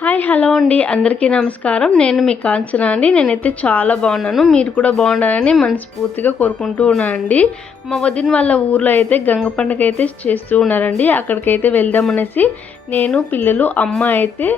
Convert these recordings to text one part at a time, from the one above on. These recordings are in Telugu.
హాయ్ హలో అండి. అందరికీ నమస్కారం. నేను మీ కాంచన అండి. నేనైతే చాలా బాగున్నాను. మీరు కూడా బాగుండాలని మనస్ఫూర్తిగా కోరుకుంటూ ఉన్నానండి. మా వదిన వాళ్ళ ఊర్లో అయితే గంగ పండుగ అయితే చేస్తూ ఉన్నారండి. అక్కడికైతే వెళ్దామనేసి నేను పిల్లలు అమ్మ అయితే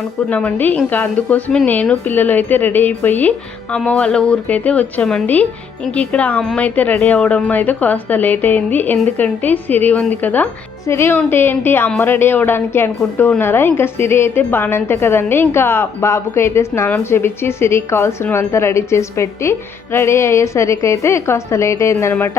అనుకున్నామండి. ఇంకా అందుకోసమే నేను పిల్లలు అయితే రెడీ అయిపోయి అమ్మ వాళ్ళ ఊరికైతే వచ్చామండి. ఇంక ఇక్కడ అమ్మ అయితే రెడీ అవ్వడం అయితే కాస్త లేట్ అయింది. ఎందుకంటే సిరి ఉంది కదా. సిరి ఉంటే ఏంటి అమ్మ రెడీ అవ్వడానికి అనుకుంటూ ఉన్నారా? ఇంకా సిరి అయితే బాగానంతే కదండి. ఇంకా బాబుకి అయితే స్నానం చేపించి సిరికి కావాల్సినవంతా రెడీ చేసి పెట్టి రెడీ అయ్యేసరికి అయితే కాస్త లేట్ అయిందనమాట.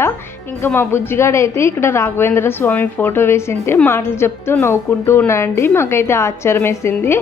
ఇంకా మా బుజ్జిగాడు అయితే ఇక్కడ రాఘవేంద్ర స్వామి ఫోటో వేసింటే మాటలు చెప్తూ నవ్వుకుంటూ ఉన్నాయండి మాకైతే ఆశ్చర్యం వేసింది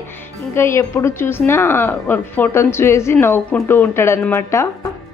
ఇంకా ఎప్పుడు చూసినా ఫోటోని చూసి నవ్వుకుంటూ ఉంటాడనమాట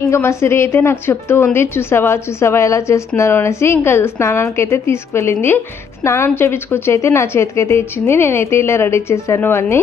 ఇంకా మా సిరి అయితే నాకు చెప్తూ ఉంది చూసావా చూసావా ఎలా చేస్తున్నారు? అనేసి ఇంకా స్నానానికి అయితే తీసుకువెళ్ళింది. స్నానం చేపించుకొచ్చి అయితే నా చేతికైతే ఇచ్చింది. నేనైతే ఇలా రెడీ చేశాను అన్నీ.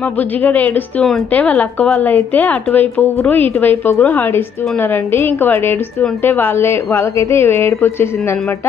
మా బుజ్జిగాడు ఏడుస్తూ ఉంటే వాళ్ళ అక్క వాళ్ళు అయితే అటువైపు ఒకరు ఇటువైపు ఒకరు ఆడిస్తూ ఉన్నారండి. ఇంకా వాడు ఏడుస్తూ ఉంటే వాళ్ళే వాళ్ళకైతే ఏడుపు వచ్చేసింది అనమాట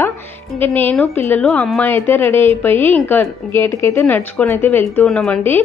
ఇంకా నేను పిల్లలు అమ్మాయి అయితే రెడీ అయిపోయి ఇంకా గేట్కి అయితే నడుచుకొని అయితే వెళ్తూ ఉన్నామండి.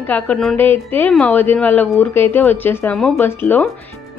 ఇంకా అక్కడ నుండి అయితే మా వదిన వాళ్ళ ఊరికైతే వచ్చేసాము బస్సులో.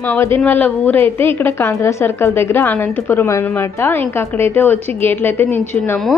మా వదిన వాళ్ళ ఊరైతే ఇక్కడ కాంద్రా సర్కిల్ దగ్గర అనంతపురం అనమాట ఇంకా అక్కడైతే వచ్చి గేట్లు అయితే నించున్నాము.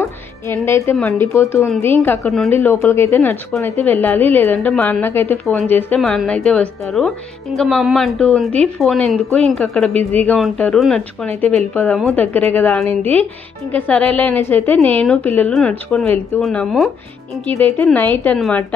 ఎండ అయితే మండిపోతూ ఉంది. ఇంకా అక్కడ నుండి లోపలికి అయితే నడుచుకొని అయితే వెళ్ళాలి. లేదంటే మా అన్నకైతే ఫోన్ చేస్తే మా అన్న అయితే వస్తారు. ఇంకా మా అమ్మ అంటూ ఉంది ఫోన్ ఎందుకు? ఇంకా అక్కడ బిజీగా ఉంటారు. నడుచుకొని అయితే వెళ్ళిపోదాము. దగ్గరే కదా అనింది. ఇంకా సరేలే అనేసి అయితే నేను పిల్లలు నడుచుకొని వెళ్తూ ఉన్నాము. ఇంక ఇదైతే నైట్ అనమాట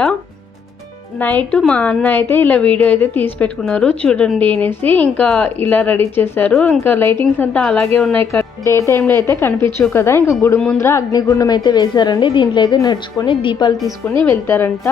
నైట్ మా అన్న అయితే ఇలా వీడియో అయితే తీసి పెట్టుకున్నారు. చూడండి అనేసి ఇంకా ఇలా రెడీ చేశారు. ఇంకా లైటింగ్స్ అంతా అలాగే ఉన్నాయి డే టైంలో అయితే కనిపించవు కదా. ఇంకా గుడి ముందర అగ్నిగుండం అయితే వేశారండి. దీంట్లో అయితే నడుచుకొని దీపాలు తీసుకొని వెళ్తారంట.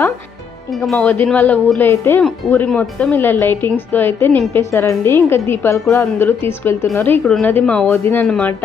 ఇంకా మా వదిన వాళ్ళ ఊర్లో అయితే ఊరి మొత్తం ఇలా లైటింగ్స్తో అయితే నింపేశారండి. ఇంకా దీపాలు కూడా అందరూ తీసుకెళ్తున్నారు. ఇక్కడ ఉన్నది మా వదిన అనమాట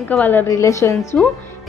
ఇంకా వాళ్ళ రిలేషన్స్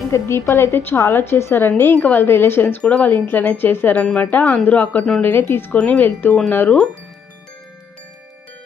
ఇంకా దీపాలు అయితే చాలా చేశారండి. ఇంకా వాళ్ళ రిలేషన్స్ కూడా వాళ్ళ ఇంట్లోనే చేశారనమాట అందరూ అక్కడి నుండినే తీసుకొని వెళ్తూ ఉన్నారు.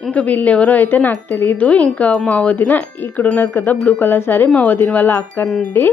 ఇంకా వీళ్ళెవరో అయితే నాకు తెలియదు ఇంకా మా వదిన ఇక్కడ ఉన్నది కదా బ్లూ కలర్ సారీ మా వదిన వాళ్ళ అక్క అండి.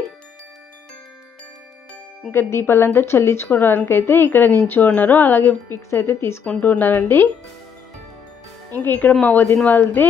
ఇంకా దీపాలంతా చల్లించుకోవడానికి అయితే ఇక్కడ నించో ఉన్నారు అలాగే పిక్స్ అయితే తీసుకుంటూ ఉన్నారండి. ఇంక ఇక్కడ మా వదిన వాళ్ళది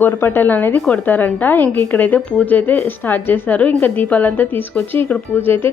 గొర్రపట్టలు అనేది కొడతారంట. ఇంక ఇక్కడైతే పూజ అయితే స్టార్ట్ చేశారు. ఇంకా దీపాలంతా తీసుకొచ్చి ఇక్కడ పూజ అయితే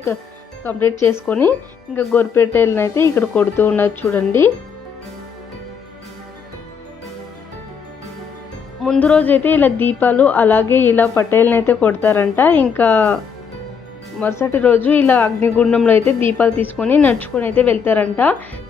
కంప్లీట్ చేసుకొని ఇంకా గొరపెట్టెలను అయితే ఇక్కడ కొడుతూ ఉన్నారు చూడండి. ముందు రోజు అయితే ఇలా దీపాలు అలాగే ఇలా పట్టేలను అయితే కొడతారంట. ఇంకా మరుసటి రోజు ఇలా అగ్నిగుండంలో అయితే దీపాలు తీసుకొని నడుచుకొని అయితే వెళ్తారంట.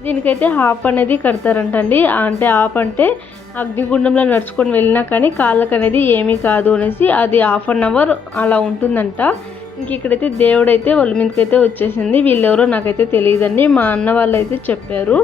దీనికైతే హాప్ అనేది కడతారంట అండి అంటే హాఫ్ అంటే అగ్నిగుండంలో నడుచుకొని వెళ్ళినా కానీ కాళ్ళకు అనేది ఏమీ కాదు అనేసి అది హాఫ్ అన్ అవర్ అలా ఉంటుందంట. ఇంక ఇక్కడైతే దేవుడైతే వాళ్ళ మీదకైతే వచ్చేసింది. వీళ్ళెవరో నాకైతే తెలియదండి. మా అన్న వాళ్ళు అయితే చెప్పారు.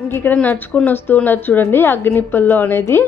ఇంక ఇక్కడ నడుచుకొని వస్తూ ఉన్నారు చూడండి. అగ్నిప్పల్లో అనేది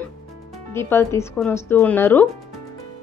దీపాలు తీసుకొని వస్తూ ఉన్నారు.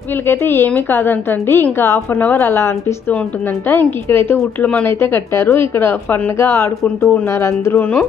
వీళ్ళకైతే ఏమీ కాదంటండి. ఇంకా హాఫ్ అన్ అవర్ అలా అనిపిస్తూ ఉంటుందంట. ఇంక ఇక్కడైతే ఉట్లమనైతే అయితే కట్టారు. ఇక్కడ ఫన్గా ఆడుకుంటూ ఉన్నారు అందరూను.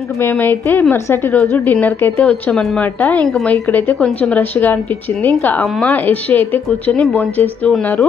ఇంక మేమైతే మరుసటి రోజు డిన్నర్కి అయితే వచ్చామన్నమాట. ఇంకా ఇక్కడైతే కొంచెం రష్గా అనిపించింది. ఇంకా అమ్మ యశ్ అయితే కూర్చొని భోంచేస్తూ ఉన్నారు.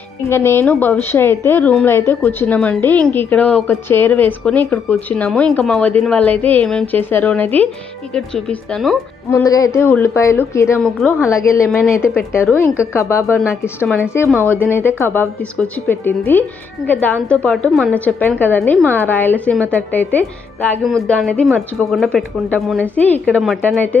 ఇంకా నేను భవిష్య అయితే రూమ్లో అయితే కూర్చున్నామండి. ఇంక ఇక్కడ ఒక చైర్ వేసుకొని ఇక్కడ కూర్చున్నాము. ఇంకా మా వదిన వాళ్ళు అయితే ఏమేమి చేశారు అనేది ఇక్కడ చూపిస్తాను. ముందుగా అయితే ఉల్లిపాయలు కీర ముగ్గులు అలాగే లెమన్ అయితే పెట్టారు. ఇంకా కబాబ్ నాకు ఇష్టం అనేసి మా వదిన అయితే కబాబ్ తీసుకొచ్చి పెట్టింది. ఇంకా దాంతోపాటు మొన్న చెప్పాను కదండి మా రాయలసీమ తట్టు అయితే రాగి ముద్ద అనేది మర్చిపోకుండా పెట్టుకుంటాము అనేసి ఇక్కడ మటన్ అయితే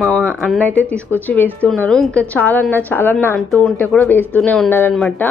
మా అన్న అయితే తీసుకొచ్చి వేస్తూ ఉన్నారు. ఇంకా చాలన్నా చాలన్నా అంటూ ఉంటే కూడా వేస్తూనే ఉన్నారనమాట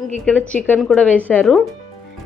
ఇంక ఇక్కడ చికెన్ కూడా వేశారు.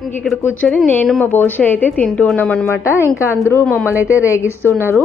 ఇంక ఇక్కడ కూర్చొని నేను మా బోష అయితే తింటూ ఉన్నాం అనమాట ఇంకా అందరూ మమ్మల్ని అయితే రేగిస్తున్నారు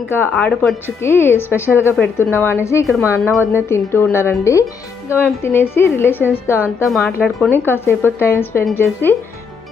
ఇంకా ఆడపడుచుకి స్పెషల్గా పెడుతున్నాం అనేసి ఇక్కడ మా అన్న వదిన తింటూ ఉన్నారండి. ఇంకా మేము తినేసి రిలేషన్స్తో అంతా మాట్లాడుకొని కాసేపు టైం స్పెండ్ చేసి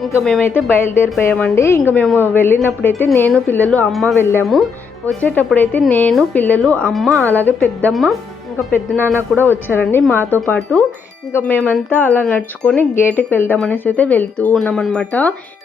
ఇంకా మేమైతే బయలుదేరిపోయామండి. ఇంకా మేము వెళ్ళినప్పుడైతే నేను పిల్లలు అమ్మ వెళ్ళాము. వచ్చేటప్పుడైతే నేను పిల్లలు అమ్మ అలాగే పెద్దమ్మ ఇంకా పెద్దనాన్న కూడా వచ్చారండి మాతో పాటు. ఇంకా మేమంతా అలా నడుచుకొని గేట్కి వెళ్దామనేసి అయితే వెళ్తూ ఉన్నామన్నమాట.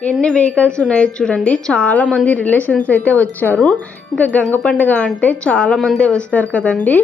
ఎన్ని వెహికల్స్ ఉన్నాయో చూడండి. చాలామంది రిలేషన్స్ అయితే వచ్చారు. ఇంకా గంగ పండుగ అంటే చాలామందే వస్తారు కదండి.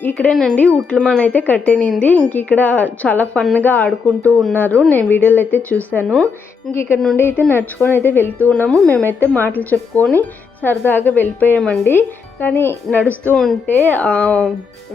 ఇక్కడేనండి ఉట్లమాన్ అయితే కట్టేనింది. ఇంక ఇక్కడ చాలా ఫన్గా ఆడుకుంటూ ఉన్నారు. నేను వీడియోలు అయితే చూశాను. ఇంక ఇక్కడ నుండి అయితే నడుచుకొని అయితే వెళ్తూ ఉన్నాము. మేమైతే మాటలు చెప్పుకొని సరదాగా వెళ్ళిపోయామండి. కానీ నడుస్తూ ఉంటే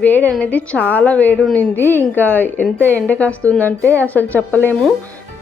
వేడి అనేది చాలా వేడి ఉన్నింది ఇంకా ఎంత ఎండ కాస్తుందంటే అసలు చెప్పలేము.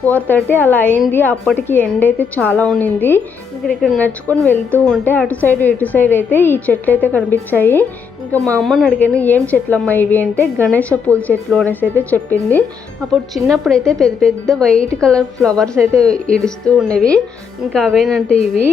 ఫోర్ థర్టీ అలా అయింది. అప్పటికి ఎండ అయితే చాలా ఉన్నింది. ఇక్కడ ఇక్కడ నడుచుకొని వెళ్తూ ఉంటే అటు సైడ్ ఇటు సైడ్ అయితే ఈ చెట్లు అయితే కనిపించాయి. ఇంకా మా అమ్మని అడిగాను ఏం చెట్లు ఇవి? అంటే గణేష పూల చెట్లు అనేసి అయితే చెప్పింది. అప్పుడు చిన్నప్పుడు అయితే పెద్ద పెద్ద వైట్ కలర్ ఫ్లవర్స్ అయితే ఇడుస్తూ ఉండేవి. ఇంకా అవేనంటే ఇవి.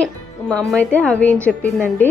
మా అమ్మ అయితే అవి అని చెప్పిందండి.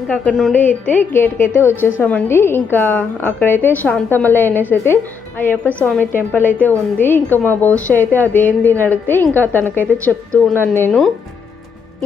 ఇంకా అక్కడ నుండి అయితే గేట్కి అయితే వచ్చేసామండి. ఇంకా అక్కడైతే శాంతమలై అనేసి అయితే అయ్యప్ప స్వామి టెంపుల్ అయితే ఉంది. ఇంకా మా భవిష్య అయితే అదేంది అని అడిగితే ఇంకా తనకైతే చెప్తూ ఉన్నాను నేను.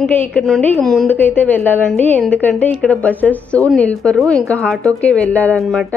ఇంకా ఇక్కడ నుండి ఇక ముందుకైతే వెళ్ళాలండి. ఎందుకంటే ఇక్కడ బస్సెస్ నిల్పరు ఇంకా ఆటోకే వెళ్ళాలన్నమాట.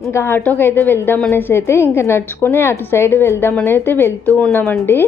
ఇంకా ఆటోకి అయితే వెళ్దామనేసి అయితే ఇంకా నడుచుకొని అటు సైడ్ వెళ్దామని అయితే వెళ్తూ ఉన్నామండి.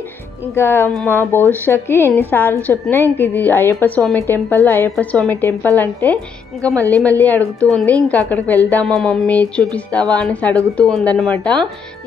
ఇంకా మా భవిష్యత్కి ఎన్నిసార్లు చెప్పినా ఇంక ఇది అయ్యప్ప స్వామి టెంపుల్ అయ్యప్ప స్వామి టెంపుల్ అంటే ఇంకా మళ్ళీ మళ్ళీ అడుగుతూ ఉంది. ఇంకా అక్కడికి వెళ్దామా మమ్మీ చూపిస్తావా అనేసి అడుగుతూ ఉందన్నమాట.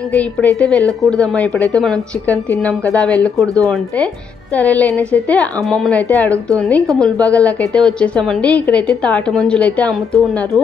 ఇంకా ఇప్పుడైతే వెళ్ళకూడదమ్మా ఇప్పుడైతే మనం చికెన్ తిన్నాం కదా వెళ్ళకూడదు అంటే సరేలే అనేసి అయితే అమ్మమ్మను అయితే అడుగుతుంది. ఇంకా ముల్బాగల్లాకి అయితే వచ్చేసామండి. ఇక్కడైతే తాటి మంజులు అయితే అమ్ముతూ ఉన్నారు.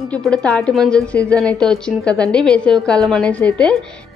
ఇంక ఇప్పుడు తాటి మంజుల సీజన్ అయితే వచ్చింది కదండి. వేసవి కాలం అనేసి అయితే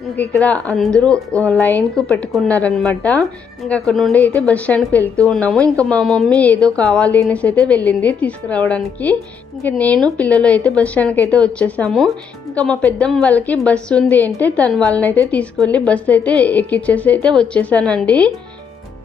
ఇంక ఇక్కడ అందరూ లైన్కు పెట్టుకున్నారనమాట ఇంకా అక్కడ నుండి అయితే బస్ స్టాండ్కి వెళ్తూ ఉన్నాము. ఇంకా మా మమ్మీ ఏదో కావాలి అనేసి అయితే వెళ్ళింది తీసుకురావడానికి. ఇంకా నేను పిల్లలు అయితే బస్ స్టాండ్కి అయితే వచ్చేసాము. ఇంకా మా పెద్దమ్మ వాళ్ళకి బస్సు ఉంది అంటే తను వాళ్ళని అయితే తీసుకువెళ్ళి బస్సు అయితే ఎక్కిచ్చేసి అయితే వచ్చేసానండి.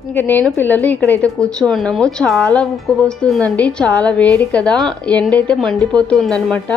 ఇంకా నేను పిల్లలు ఇక్కడైతే కూర్చోన్నాము. చాలా ఉక్కు పోస్తుందండి చాలా వేడి కదా. ఎండ అయితే మండిపోతుందనమాట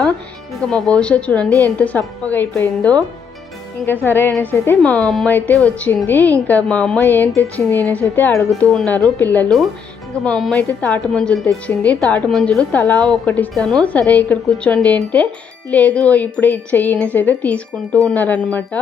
ఇంకా మా భవిష్యత్ చూడండి ఎంత సప్పగా అయిపోయిందో. ఇంకా సరే అనేసి అయితే మా అమ్మ అయితే వచ్చింది. ఇంకా మా అమ్మ ఏం తెచ్చింది అనేసి అయితే అడుగుతూ ఉన్నారు పిల్లలు. ఇంకా మా అమ్మ అయితే తాటి మంజులు తెచ్చింది. తాటి మంజులు తలా ఒకటి ఇస్తాను. సరే ఇక్కడ కూర్చోండి అంటే లేదు ఇప్పుడే ఇచ్చేయి అనేసి అయితే తీసుకుంటూ ఉన్నారనమాట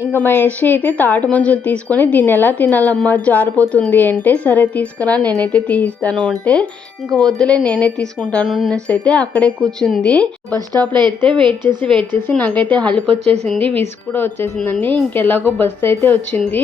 ఇంకా మా యశి అయితే తాటి మంజులు తీసుకొని దీన్ని ఎలా తినాలమ్మా జారిపోతుంది అంటే సరే తీసుకురా నేనైతే తీయిస్తాను అంటే ఇంకా వద్దులే నేనే తీసుకుంటాను అనేసి అయితే అక్కడే కూర్చుంది. బస్ స్టాప్లో అయితే వెయిట్ చేసి వెయిట్ చేసి నాకైతే హలిపి వచ్చేసింది విసు కూడా వచ్చేసిందండి. ఇంకెలాగో బస్సు అయితే వచ్చింది.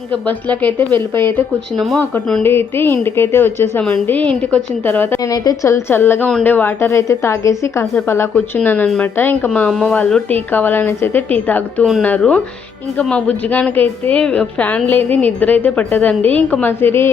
ఇంకా బస్సులోకి అయితే వెళ్ళిపోయి అయితే కూర్చున్నాము. అక్కడ నుండి అయితే ఇంటికైతే వచ్చేసామండి. ఇంటికి వచ్చిన తర్వాత నేనైతే చల్ల చల్లగా ఉండే వాటర్ అయితే తాగేసి కాసేపు అలా కూర్చున్నాను అనమాట ఇంకా మా అమ్మ వాళ్ళు టీ కావాలనేసి అయితే టీ తాగుతూ ఉన్నారు. ఇంకా మా బుజ్జిగానికైతే ఫ్యాన్ లేని నిద్ర అయితే పట్టదండి. ఇంకా మా సిరి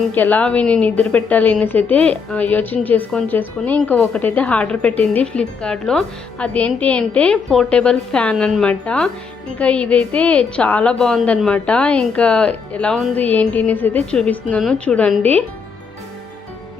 ఇంకెలా విని నిద్ర పెట్టాలి అనేసి అయితే యోచన చేసుకొని చేసుకొని ఇంకా ఒకటైతే ఆర్డర్ పెట్టింది ఫ్లిప్కార్ట్లో. అదేంటి అంటే పోర్టబుల్ ఫ్యాన్ అనమాట ఇంకా ఇదైతే చాలా బాగుందనమాట ఇంకా ఎలా ఉంది ఏంటి అనేసి అయితే చూపిస్తున్నాను చూడండి.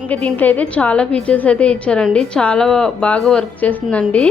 ఇంకా దీంట్లో అయితే చాలా ఫీచర్స్ అయితే ఇచ్చారండి. చాలా బాగా వర్క్ చేస్తుందండి.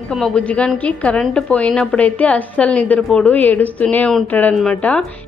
ఇంకా మా బుజ్జిగానికి కరెంటు పోయినప్పుడైతే అస్సలు నిద్రపోడు ఏడుస్తూనే ఉంటాడనమాట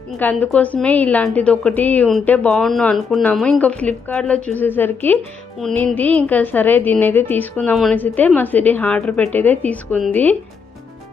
ఇంకా అందుకోసమే ఇలాంటిది ఒకటి ఉంటే బాగుండు అనుకున్నాము. ఇంకా ఫ్లిప్కార్ట్లో చూసేసరికి ఉన్నింది. ఇంకా సరే దీన్ని అయితే తీసుకుందాం అనేసి అయితే మా సిరి ఆర్డర్ పెట్టేదే తీసుకుంది.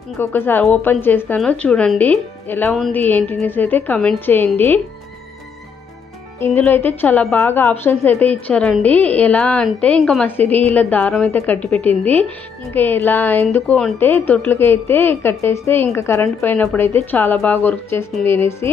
ఇంకొకసారి ఓపెన్ చేస్తాను చూడండి ఎలా ఉంది ఏంటి అనేసి అయితే కమెంట్ చేయండి. ఇందులో అయితే చాలా బాగా ఆప్షన్స్ అయితే ఇచ్చారండి. ఎలా అంటే ఇంకా మా సిరిల దారం అయితే కట్టిపెట్టింది. ఇంకా ఎలా ఎందుకు అంటే తొట్లకైతే కట్టేస్తే ఇంకా కరెంట్ పోయినప్పుడు అయితే చాలా బాగా వర్క్ చేస్తుంది అనేసి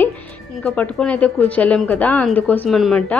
ఇంకా పట్టుకొని అయితే కూర్చోలేము కదా అందుకోసం అనమాట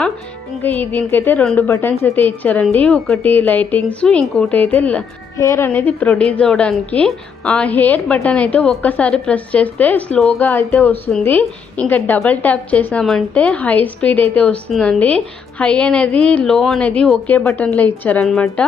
ఇంకా దీనికైతే రెండు బటన్స్ అయితే ఇచ్చారండి. ఒకటి లైటింగ్స్ ఇంకొకటి అయితే హెయిర్ అనేది ప్రొడ్యూస్ అవ్వడానికి ఆ హెయిర్ బటన్ అయితే ఒక్కసారి ప్రెస్ చేస్తే స్లోగా అయితే వస్తుంది. ఇంకా డబల్ ట్యాప్ చేసామంటే హై స్పీడ్ అయితే వస్తుందండి. హై అనేది లో అనేది ఒకే బటన్లో ఇచ్చారనమాట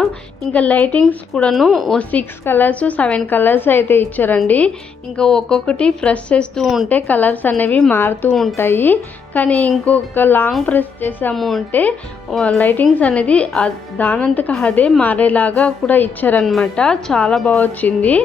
ఇంకా లైటింగ్స్ కూడాను సిక్స్ కలర్స్ సెవెన్ కలర్స్ అయితే ఇచ్చారండి. ఇంకా ఒక్కొక్కటి ఫ్రెష్ చేస్తూ ఉంటే కలర్స్ అనేవి మారుతూ ఉంటాయి. కానీ ఇంకొక లాంగ్ ప్రెస్ చేసాము అంటే లైటింగ్స్ అనేది దానంతక అదే మారేలాగా కూడా ఇచ్చారనమాట చాలా బాగా వచ్చింది.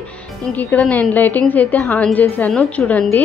ఇంక ఇక్కడ నేను లైటింగ్స్ అయితే ఆన్ చేశాను. చూడండి.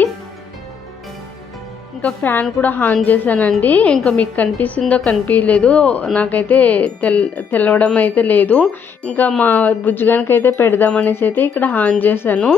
ఇంకా ఫ్యాన్ కూడా ఆన్ చేశానండి. ఇంకా మీకు కనిపిస్తుందో కనిపించలేదు నాకైతే తెల్ తెలవడం అయితే లేదు. ఇంకా మా బుజ్జిగానికి అయితే పెడదామనేసి అయితే ఇక్కడ ఆన్ చేశాను.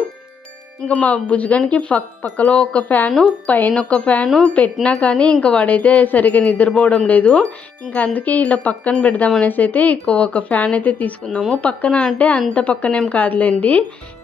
ఇంకా మా భుజగానికి పక్ పక్కలో ఒక ఫ్యాను పైన ఒక ఫ్యాను పెట్టినా కానీ ఇంకా వాడైతే సరిగ్గా నిద్రపోవడం లేదు. ఇంకా అందుకే ఇలా పక్కన పెడదామనేసి అయితే ఇంకో ఒక ఫ్యాన్ అయితే తీసుకున్నాము. పక్కన అంటే అంత పక్కనేం కాదులేండి.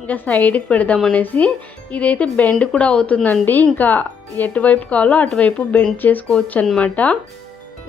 ఇంకా సైడ్కి పెడదామనేసి ఇదైతే బెండ్ కూడా అవుతుందండి. ఇంకా ఎటువైపు కావాలో అటువైపు బెండ్ చేసుకోవచ్చు అనమాట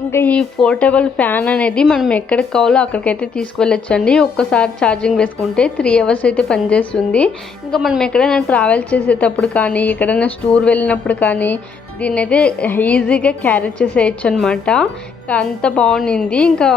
ఇంకా ఈ పోర్టబుల్ ఫ్యాన్ అనేది మనం ఎక్కడికి కావాలో అక్కడికైతే తీసుకువెళ్ళొచ్చండి. ఒక్కసారి ఛార్జింగ్ వేసుకుంటే త్రీ అవర్స్ అయితే పనిచేస్తుంది. ఇంకా మనం ఎక్కడైనా ట్రావెల్ చేసేటప్పుడు కానీ ఎక్కడైనా స్టూర్ వెళ్ళినప్పుడు కానీ దీన్ని అయితే ఈజీగా క్యారీ చేసేయచ్చు అనమాట ఇంకా అంత బాగుండింది. ఇంకా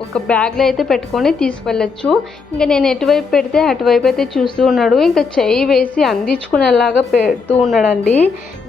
ఒక బ్యాగ్లో అయితే పెట్టుకొని తీసుకెళ్ళచ్చు. ఇంకా నేను ఎటువైపు పెడితే అటువైపు అయితే చూస్తూ ఉన్నాడు. ఇంకా చెయ్యి వేసి అందించుకునేలాగా పెడుతూ ఉన్నాడండి.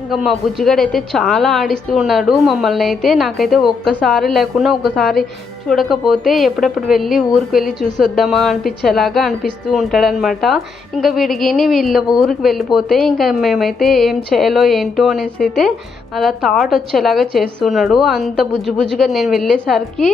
ఇంకా మా బుజ్జిగాడు అయితే చాలా ఆడిస్తూ ఉన్నాడు. మమ్మల్ని అయితే నాకైతే ఒక్కసారి లేకుండా ఒకసారి చూడకపోతే ఎప్పుడెప్పుడు వెళ్ళి ఊరికి వెళ్ళి చూసొద్దామా అనిపించేలాగా అనిపిస్తూ ఉంటాడనమాట. ఇంకా విడిగిని వీళ్ళ ఊరికి వెళ్ళిపోతే ఇంకా మేమైతే ఏం చేయాలో ఏంటో అనేసి అయితే అలా థాట్ వచ్చేలాగా చేస్తున్నాడు. అంత బుజ్జు బుజ్జుగా నేను వెళ్ళేసరికి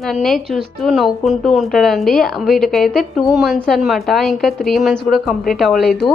నన్నే చూ చూస్తూ నవ్వుకుంటూ ఉంటాడండి. వీడికైతే టూ మంత్స్ అనమాట ఇంకా త్రీ మంత్స్ కూడా కంప్లీట్ అవ్వలేదు.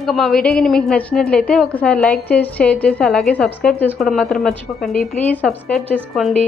ఇంకా మా వీడియోకి మీకు నచ్చినట్లయితే ఒకసారి లైక్ చేసి షేర్ చేసి అలాగే సబ్స్క్రైబ్ చేసుకోవడం మాత్రం మర్చిపోకండి. ప్లీజ్ సబ్స్క్రైబ్ చేసుకోండి.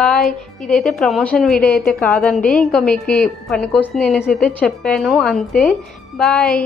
బాయ్ ఇదైతే ప్రమోషన్ వీడియో అయితే కాదండి. ఇంకా మీకు పనికొస్తుంది అనేసి అయితే చెప్పాను. అంతే. బాయ్